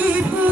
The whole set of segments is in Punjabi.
ਕੀ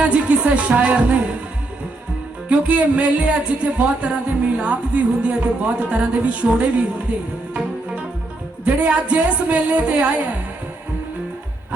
ਲਾਈਨਾਂ ਲਿਖੀਆਂ ਜੀ ਕਿਸੇ ਸ਼ਾਇਰ ਨੇ, ਕਿਉਂਕਿ ਇਹ ਮੇਲੇ ਆ ਜਿੱਥੇ ਬਹੁਤ ਤਰ੍ਹਾਂ ਦੇ ਮਿਲਾਪ ਵੀ ਹੁੰਦੇ ਆ ਤੇ ਬਹੁਤ ਤਰ੍ਹਾਂ ਦੇ ਵਿਛੋੜੇ ਵੀ ਹੁੰਦੇ ਜਿਹੜੇ ਅੱਜ ਇਸ ਮੇਲੇ ਤੇ ਆਏ ਆ,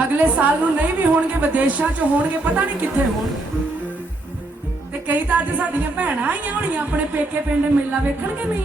ਅਗਲੇ ਸਾਲ ਨੂੰ ਨਹੀਂ ਵੀ ਹੋਣਗੇ, ਵਿਦੇਸ਼ਾਂ 'ਚ ਹੋਣਗੇ, ਪਤਾ ਨਹੀਂ ਕਿੱਥੇ ਹੋਣਗੇ। ਤੇ ਕਈ ਤਾਂ ਅੱਜ ਸਾਡੀਆਂ ਭੈਣਾਂ ਆਈਆਂ ਹੋਣੀਆਂ ਆਪਣੇ ਪੇਕੇ ਪਿੰਡ ਮੇਲਾ ਵੇਖਣ ਕਿ ਨਹੀਂ?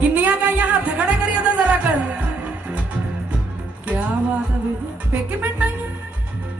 ਕਿੰਨੀਆਂ ਗਾਈਆਂ ਹੱਥ ਖੜੇ ਕਰੀ ਉਹਦਾ ਜ਼ਰਾ ਕਰ ਕੀ ਬਾਤ ਹੈ ਬੇਬੀ, ਪੇਕੇ ਪਿੰਡ ਆਈਆਂ?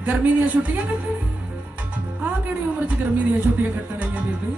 ਗਰਮੀ ਦੀਆਂ ਛੁੱਟੀਆਂ ਕੱਟਣ ਕਿਹੜੀ ਉਮਰ 'ਚ ਗਰਮੀ ਦੀਆਂ ਛੁੱਟੀਆਂ ਕੱਟਣ ਆਈਆਂ ਬੇਬੀ?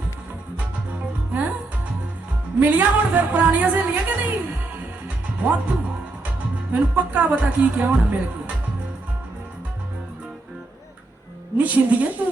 ਹੈ? ਮਿਲੀਆਂ ਹੁਣ ਫਿਰ ਪੁਰਾਣੀਆਂ ਸਹੇਲੀਆਂ ਕਿ ਨਹੀਂ? ਬਹੁਤ। ਮੈਨੂੰ ਪੱਕਾ ਪਤਾ ਕੀ ਕਿਹਾ ਹੋਣਾ ਮਿਲ ਕੇ। ਨਿਸ਼ਿੰਦੀਆਂ ਤੂੰ?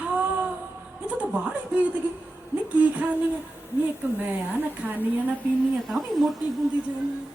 ਹਾਂ, ਇਹ ਤਾਂ ਤਾਂ ਬਾਹਰ ਹੀ ਬੀਤ ਗਈ। ਨੀ ਕੀ ਖਾਣੀ ਆ ਨੀ ਇੱਕ ਮੈਂ ਆ, ਨਾ ਖਾਣੀ ਆ ਨਾ ਪੀਣੀ ਆ ਤਾਂ ਵੀ ਮੋਟੀ ਹੁੰਦੀ ਜਾਣੀ।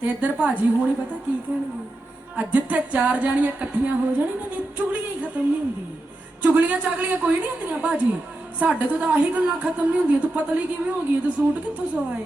ਤੇ ਇੱਧਰ ਭਾਜੀ ਹੋਣੀ ਪਤਾ ਕੀ ਕਹਿਣਗੇ? ਆ ਜਿੱਥੇ ਚਾਰ ਜਾਣੀਆਂ ਇਕੱਠੀਆਂ ਹੋ ਜਾਣੀਆਂ ਨੇ ਚੁਗਲੀਆਂ ਹੀ ਖਤਮ ਨਹੀਂ ਹੁੰਦੀਆਂ। ਚੁਗਲੀਆਂ ਚਾਗਲੀਆਂ ਕੋਈ ਨਹੀਂ ਹੁੰਦੀਆਂ ਭਾਜੀ। ਸਾਡੇ ਤੋਂ ਤਾਂ ਆਹੀ ਗੱਲਾਂ ਖਤਮ ਨਹੀਂ ਹੁੰਦੀਆਂ। ਤੂੰ ਪਤਲੀ ਕਿਵੇਂ ਹੋ ਗਈ ਤੂੰ ਸੂਟ ਕਿੱਥੋਂ ਸਵਾਏ?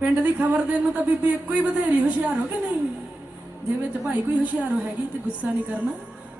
ਪਿੰਡ ਦੀ ਖਬਰ ਦੇਣ ਨੂੰ ਤਾਂ ਬੀਬੀ ਇੱਕੋ ਹੀ ਬਥੇਰੀ ਹੁਸ਼ਿਆਰ ਹੋ ਕਿ ਨਹੀਂ। ਜੇ ਵਿੱਚ ਭਾਈ ਕੋਈ ਹੁਸ਼ਿਆਰ ਹੈਗੀ ਤੇ ਗੁੱਸਾ ਨਹੀਂ ਕਰਨਾ,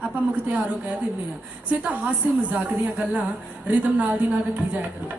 ਆਪਾਂ ਮੁਖਤਿਆਰੋ ਕਹਿ ਦਿੰਦੇ ਆ ਸੇ ਤਾਂ ਹਾਸੇ ਮਜ਼ਾਕ ਦੀਆਂ ਗੱਲਾਂ ਰਿਦਮ ਨਾਲ ਦੀ ਨਾਲ ਰੱਖੀ ਜਾਇਆ ਕਰੋ।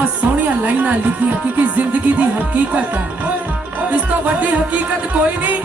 ਉਹ ਸੋਹਣੀਆਂ ਲਾਈਨਾਂ ਲਿਖੀਆਂ ਕਿਉਂਕਿ ਜ਼ਿੰਦਗੀ ਦੀ ਹਕੀਕਤ ਹੈ। ਇਸ ਤੋਂ ਵੱਡੀ ਹਕੀਕਤ ਕੋਈ ਨਹੀਂ।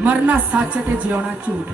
ਮਰਨਾ ਸੱਚ ਤੇ ਜਿਉਣਾ ਝੂਠ।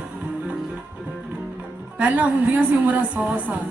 ਪਹਿਲਾਂ ਹੁੰਦੀਆਂ ਸੀ ਉਮਰਾਂ 100 ਸਾਲ।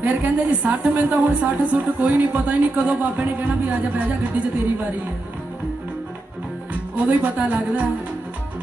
ਫਿਰ ਕਹਿੰਦੇ ਜੀ 60 ਮੈਨੂੰ ਤਾਂ ਹੁਣ 60 ਸੁੱਟ ਕੋਈ ਨਹੀਂ ਪਤਾ ਹੀ ਨਹੀਂ ਕਦੋਂ ਬਾਬੇ ਨੇ ਕਹਿਣਾ ਵੀ ਆ ਜਾ, ਬਹਿ ਜਾ ਗੱਡੀ 'ਚ ਤੇਰੀ ਵਾਰੀ ਹੈ। ਉਦੋਂ ਹੀ ਪਤਾ ਲੱਗਦਾ,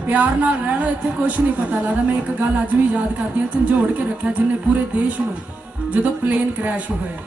ਪਿਆਰ ਨਾਲ ਰਹਿਣਾ ਇੱਥੇ ਕੁਝ ਨਹੀਂ ਪਤਾ ਲੱਗਦਾ। ਮੈਂ ਇੱਕ ਗੱਲ ਅੱਜ ਵੀ ਯਾਦ ਕਰਦੀ ਹਾਂ, ਝੰਜੋੜ ਕੇ ਰੱਖਿਆ ਜਿੰਨੇ ਪੂਰੇ ਦੇਸ਼ ਨੂੰ ਜਦੋਂ ਪਲੇਨ ਕ੍ਰੈਸ਼ ਹੋਇਆ।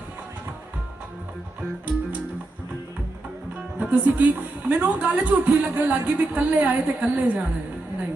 ਤੁਸੀਂ ਕੀ ਮੈਨੂੰ ਉਹ ਗੱਲ ਝੂਠੀ ਲੱਗਣ ਲੱਗੀ ਵੀ ਇਕੱਲੇ ਆਏ ਤੇ ਇਕੱਲੇ ਜਾਣਾ ਨਹੀਂ।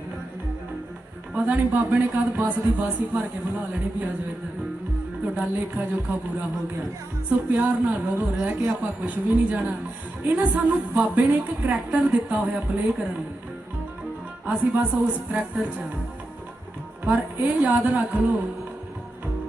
ਪਤਾ ਨਹੀਂ ਬਾਬੇ ਨੇ ਕਦ ਬੱਸ ਦੀ ਬਾਸੀ ਭਰ ਕੇ ਬੁਲਾ ਲੈਣੀ ਵੀ ਆ ਜਾਓ ਇੱਧਰ। ਤੁਹਾਡਾ ਲੇਖਾ ਜੋਖਾ ਪੂਰਾ ਹੋ ਗਿਆ। ਸੋ ਪਿਆਰ ਨਾਲ ਰਹੋ ਰਹਿ ਕੇ ਆਪਾਂ ਕੁਝ ਵੀ ਨਹੀਂ ਜਾਣਾ। ਇਹ ਨਾ ਸਾਨੂੰ ਬਾਬੇ ਨੇ ਇੱਕ ਕਰੈਕਟਰ ਦਿੱਤਾ ਹੋਇਆ ਪਲੇ ਕਰਨ ਨੂੰ ਅਸੀਂ ਬਸ ਉਸ ਕਰੈਕਟਰ 'ਚ ਆ ਪਰ ਇਹ ਯਾਦ ਰੱਖ ਲਓ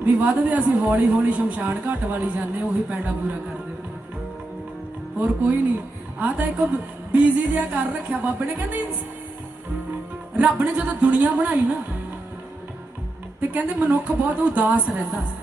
ਵੀ ਵੱਧਦੇ ਅਸੀਂ ਹੌਲੀ ਹੌਲੀ ਸ਼ਮਸ਼ਾਨ ਘਾਟ ਵਾਲੀ ਜਾਂਦੇ ਉਹੀ ਪੈਂਡਾ ਪੂਰਾ ਕਰਦੇ ਹੋਰ ਕੋਈ ਨਹੀਂ। ਆ ਤਾਂ ਇੱਕ ਬੀਜ਼ੀ ਜਿਹਾ ਕਰ ਰੱਖਿਆ ਬਾਬੇ ਨੇ, ਕਹਿੰਦੇ ਰੱਬ ਨੇ ਜਦੋਂ ਦੁਨੀਆ ਬਣਾਈ ਨਾ, ਤੇ ਕਹਿੰਦੇ ਮਨੁੱਖ ਬਹੁਤ ਉਦਾਸ ਰਹਿੰਦਾ ਸੀ।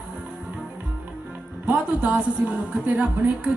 ਬਹੁਤ ਉਦਾਸ ਸੀ ਮਨੁੱਖ ਤੇ, ਰੱਬ ਨੇ ਇੱਕ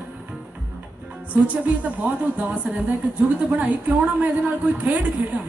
ਸੋਚਿਆ ਵੀ ਇਹ ਤਾਂ ਬਹੁਤ ਉਦਾਸ ਰਹਿੰਦਾ, ਇੱਕ ਜੁਗਤ ਬਣਾਈ, ਕਿਉਂ ਨਾ ਮੈਂ ਇਹਦੇ ਨਾਲ ਕੋਈ ਖੇਡ ਖੇਡਾਂ?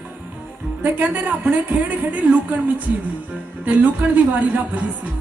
ਤੇ ਕਹਿੰਦੇ ਰੱਬ ਨੇ ਖੇਡ ਖੇਡੀ ਲੁਕਣ ਮਿੱਚੀ ਦੀ, ਤੇ ਲੁਕਣ ਦੀ ਵਾਰੀ ਰੱਬ ਦੀ ਸੀ।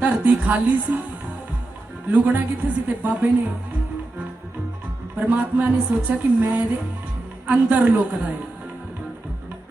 ਧਰਤੀ ਖਾਲੀ ਸੀ। ਲੁਕਣਾ ਕਿੱਥੇ ਸੀ ਤੇ ਬਾਬੇ ਨੇ ਪਰਮਾਤਮਾ ਨੇ ਸੋਚਿਆ ਕਿ ਮੈਂ ਇਹਦੇ ਅੰਦਰ ਲੁਕਦਾ ਹੈ।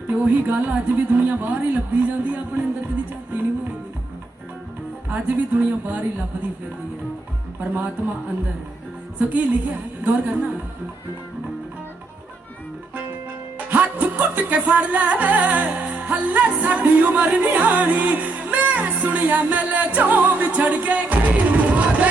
ਤੇ ਉਹੀ ਗੱਲ ਅੱਜ ਵੀ ਦੁਨੀਆ ਬਾਹਰ ਹੀ ਲੱਭੀ ਜਾਂਦੀ ਹੈ ਆਪਣੇ ਅੰਦਰ ਕਦੀ ਝਾਤੀ ਨਹੀਂ ਮਾਰਦੀ ਅੱਜ ਵੀ ਦੁਨੀਆ ਬਾਹਰ ਹੀ ਲੱਭਦੀ ਫਿਰਦੀ ਹੈ। ਪਰਮਾਤਮਾ ਅੰਦਰ। ਸੋ ਕੀ ਲਿਖਿਆ ਗੌਰ ਕਰਨਾ। ਹੱਥ ਕੁੱਟ ਕੇ ਫੜ ਲੈ। ਹੱਲੇ ਸਾਡੀ ਉਮਰ ਨਿਆਣੀ ਮੈਂ ਸੁਣਿਆ ਮੇਲੇ ਚੋਂ ਵਿਛੜ ਕੇ ਗਈ ਨੂੰ ਆਦੇ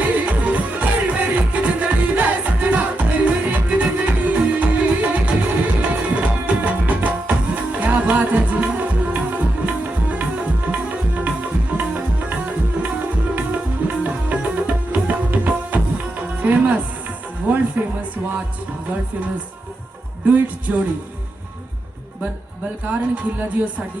ਕਾਰਨ ਖੀਲਾ ਜੀ, ਉਹ ਸਾਡੀ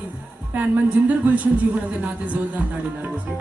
ਭੈਣ ਮਨਜਿੰਦਰ ਗੁਲਸ਼ਨ ਜੀ ਹੁਣਾਂ ਦੇ ਨਾਂ ਤੇ ਜ਼ੋਰਦਾਰ ਤਾੜੀ ਲਾ ਦਿਓ ਜੀ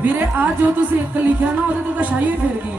ਵੀਰੇ ਆ ਜੋ ਤੁਸੀਂ ਇੱਕ ਲਿਖਿਆ ਨਾ, ਉਹਦੇ ਤੋਂ ਤਾਂ ਸ਼ਾਹੀ ਫਿਰ ਗਈ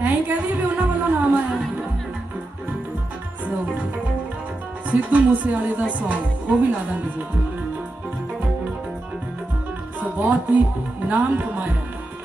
ਐਂ ਹੀ ਵੀ ਉਹਨਾਂ ਵੱਲੋਂ ਨਾਮ ਆਇਆ ਸੋ, ਸਿੱਧੂ ਮੂਸੇਵਾਲੇ ਦਾ Song, ਉਹ ਵੀ ਲਾ ਦਾਂਗੇ ਜੀ ਸੋ, ਬਹੁਤ ਹੀ ਨਾਮ ਕਮਾਇਆ।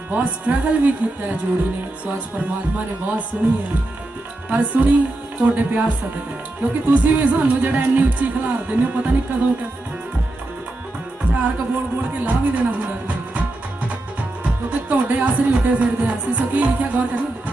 ਬਹੁਤ ਸਟਰਗਲ ਵੀ ਕੀਤਾ ਹੈ ਜੋੜੀ ਨੇ। ਸੋ, ਅੱਜ ਪਰਮਾਤਮਾ ਨੇ ਬਹੁਤ ਸੁਣੀ ਹੈ। ਪਰ ਸੁਣੀ ਤੁਹਾਡੇ ਪਿਆਰ ਸਦਕਾ ਕਿਉਂਕਿ ਤੁਸੀਂ ਵੀ ਸਾਨੂੰ ਜਿਹੜਾ ਇੰਨੀ ਉੱਚੀ ਖਿਲਾਰ ਦਿੰਦੇ ਹੋ, ਪਤਾ ਨਹੀਂ ਕਦੋਂ ਕਿ ਚਾਰ ਕ ਬੋਲ ਬੋਲ ਕੇ ਲਾ ਵੀ ਦੇਣਾ ਹੁੰਦਾ ਕਿਉਂਕਿ ਤੁਹਾਡੇ ਆਸਰੇ ਉੱਤੇ ਫਿਰਦੇ ਆ। ਅਸੀਂ ਸੋ ਕੀ ਲਿਖਿਆ ਗੌਰ ਕਰੀਏ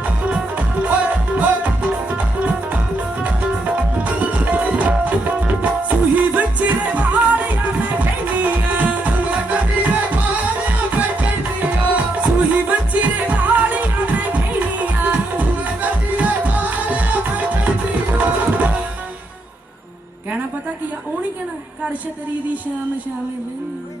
ਪਤਾ ਕੀ ਆ? ਉਹ ਨਹੀਂ ਕਹਿਣਾ ਕਰ ਛਤਰੀ ਦੀ ਸ਼ਾਮ, ਸ਼ਾਮੇ ਵੇਲੇ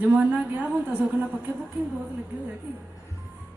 ਜਮਾਨਾ ਗਿਆ ਹੁਣ ਤਾਂ ਸੁੱਖ ਨਾਲ ਪੱਕੇ ਬਹੁਤ ਲੱਗੇ ਹੋਇਆ ਆ ਕੀ?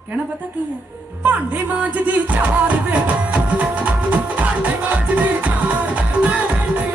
ਕਹਿਣਾ ਪਤਾ ਕੀ ਹੈ ਭਾਂਡੇ ਮਾਂਜਦੀ ਚਾਰ ਵੇ। ਭਾਂਡੇ ਮਾਂਜਦੀ ਚਾਰ ਵੇ।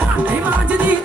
ਭਾਂਡੇ ਮਾਂਜਦੀ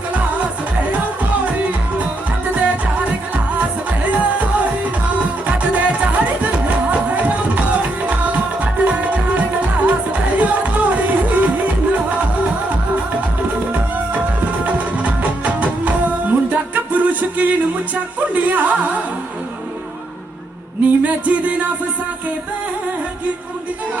ਨੀ ਮੈਂ ਜਿਹਦੇ ਨਾਲ ਫਸਾ ਕੇ ਬਹਿ ਗਈ ਕੁੰਡੀਆਂ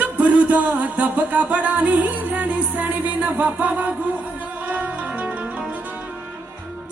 ਗੱਭਰੂ ਦਾ ਦਬਕਾ ਬੜਾ ਨਹੀਂ ਰਹਿਣੀ ਸੈਣੀ ਵੀ ਨਾ ਬਾਪਾ ਵਾਂਗੂ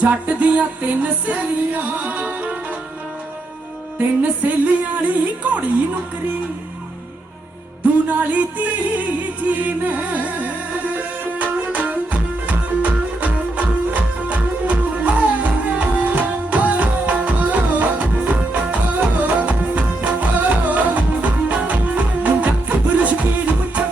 ਜੱਟ ਦੀਆਂ ਤਿੰਨ ਸੇਲੀਆਂ ਤਿੰਨ ਸੇਲੀਆਂ ਨੀ ਘੋੜੀ ਨੁਕਰੀ। ਦੂ ਨਾਲੀ ਤੀਜੀ ਮੈਂ।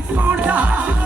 before dark.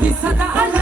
ਦੀ ਸਦਾ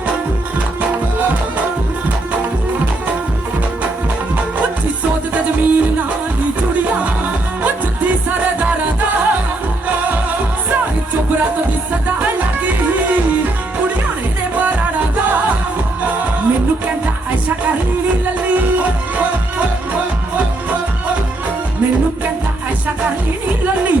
ਮੈਨੂੰ ਕਹਿੰਦਾ ਐਸ਼ਾ ਕਰਨੀ ਨੀ ਲੱਲੀ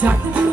ਛੱਲੀ